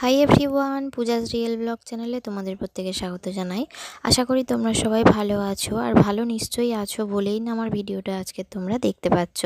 Hi everyone Pooja's real blog চ্যানেলে তোমাদের প্রত্যেকে স্বাগত জানাই। আশা করি তোমরা সবাই ভালো আছো আর ভালো নিশ্চয়ই আছো বলেই না আমার ভিডিওটা আজকে তোমরা দেখতে পাচ্ছ।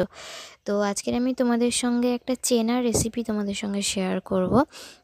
তো আজকের আমি তোমাদের সঙ্গে একটা চেনা রেসিপি তোমাদের সঙ্গে শেয়ার করব।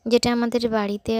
যেটা আমাদের বাড়িতে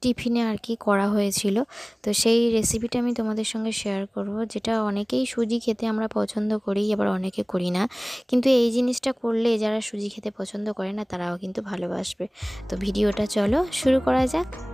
টিফিনে আর কি করা হয়েছিল। তো সেই রেসিপিটা আমি তোমাদের সঙ্গে শেয়ার করব, যেটা অনেকেই সুজি খেতে আমরা পছন্দ করি আবার অনেকে করি না। কিন্তু এই জিনিসটা করলে যারা সুজি খেতে পছন্দ করে না, তারাও কিন্তু ভালোবাসবে। তো ভিডিওটা চলো, শুরু করা যাক।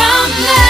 from left.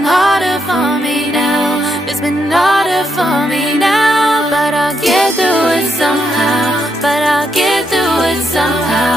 been harder for me now. It's been harder for me now But I'll get through it somehow. But I'll get through it somehow.